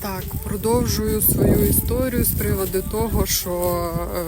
Так, продовжую свою історію з приводу того, що е,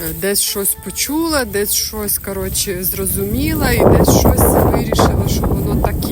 е, десь щось почула, десь щось коротше, зрозуміла і десь щось вирішила, що воно так і є. Е, це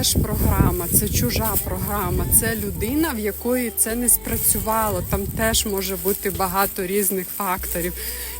теж програма, це чужа програма, це людина, в якої це не спрацювало. Там теж може бути багато різних факторів.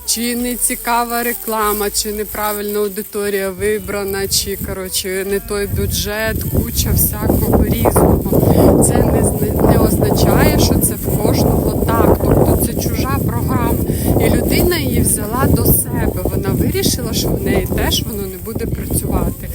Чи не цікава реклама, чи неправильна аудиторія вибрана, чи коротше не той бюджет, куча всякого різного. Це не, не означає, що це в кожного так. Тобто це чужа програма. І людина її взяла до себе. Вона вирішила, що в неї теж воно не буде працювати.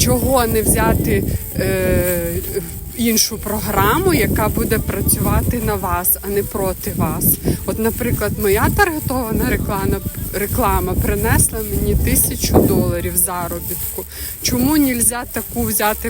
Чого не взяти е, іншу програму, яка буде працювати на вас, а не проти вас. От, наприклад, моя таргетована реклама, реклама принесла мені тисячу доларів заробітку. Чому нельзя таку взяти?